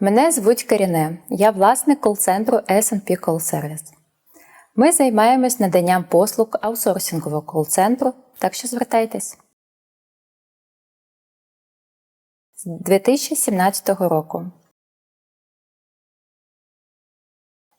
Мене звуть Каріне, я власник кол-центру S&P Call Service. Ми займаємось наданням послуг аутсорсингового кол-центру, так що звертайтесь. З 2017 року.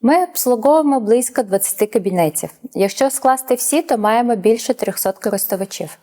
Ми обслуговуємо близько 20 кабінетів. Якщо скласти всі, то маємо більше 300 користувачів.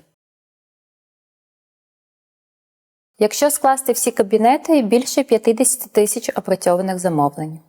Якщо скласти всі кабінети, більше 50 тисяч опрацьованих замовлень.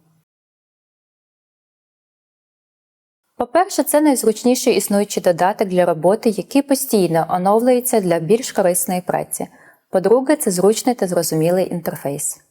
По-перше, це найзручніший існуючий додаток для роботи, який постійно оновлюється для більш корисної праці. По-друге, це зручний та зрозумілий інтерфейс.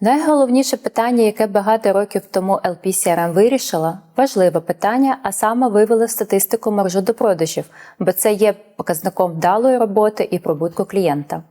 Найголовніше питання, яке багато років тому LPCRM вирішила, важливе питання, а саме вивели статистику маржу до продажів, бо це є показником вдалої роботи і прибутку клієнта.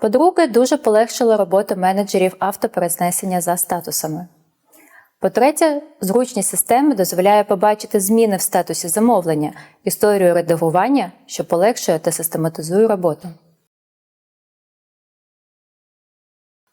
По-друге, дуже полегшило роботу менеджерів автоперезнесення за статусами. По-третє, зручність системи дозволяє побачити зміни в статусі замовлення, історію редагування, що полегшує та систематизує роботу.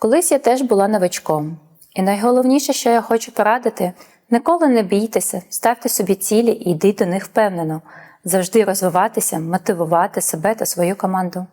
Колись я теж була новачком. І найголовніше, що я хочу порадити, ніколи не бійтеся, ставте собі цілі і йдіть до них впевнено, завжди розвиватися, мотивувати себе та свою команду.